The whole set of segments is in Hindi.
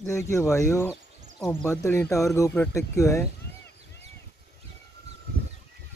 देखियो भाइयों, और बदली टावर के ऊपर टिक्यो है।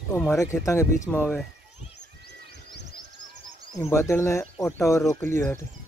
ओ हमारे खेता के बीच में आवे। बादल ने और टावर रोक लियो है।